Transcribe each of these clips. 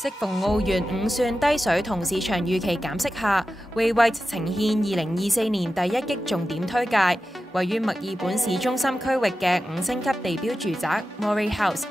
适逢澳元五算低水同市场预期减息下，w w e i t 呈现二零二四年第一击重点推介，位于墨尔本市中心区域嘅五星级地标住宅 Mori House，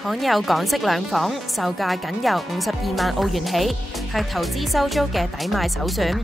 罕有港式两房，售价仅由五十二万澳元起，系投资收租嘅抵卖首选。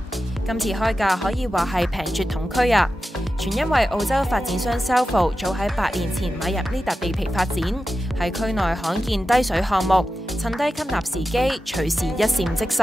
今次开价可以话系平绝同区啊，全因为澳洲发展商 s o f a 早喺八年前买入呢笪地皮发展，系区内罕见低水项目。趁低吸纳时机，随时一闪即逝。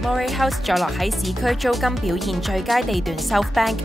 m o r r House 坐落喺市区租金表现最佳地段 Southbank，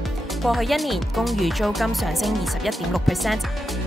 过去一年公寓租金上升二十一点六 percent，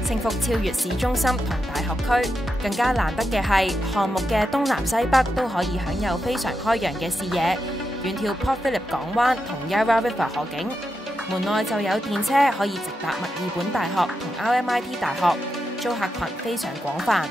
升幅超越市中心同大学区。更加难得嘅系，项目嘅东南西北都可以享有非常开扬嘅视野，远眺 Port Phillip 港湾同 Yarra River 河景。门外就有电车可以直达墨尔本大学同 RMIT 大学，租客群非常广泛。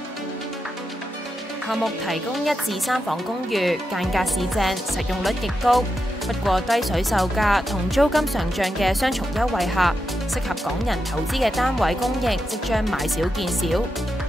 项目提供一至三房公寓，间隔市正，实用率极高。不过低水售价同租金上涨嘅双重优惠下，适合港人投资嘅单位供应即将买少见少。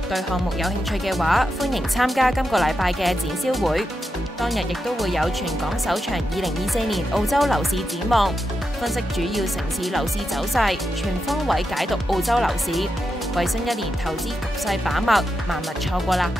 对项目有兴趣嘅话，欢迎参加今个礼拜嘅展销会。当日亦都会有全港首场二零二四年澳洲楼市展望，分析主要城市楼市走势，全方位解读澳洲楼市。为新一年投资局势把脉，万勿错过啦！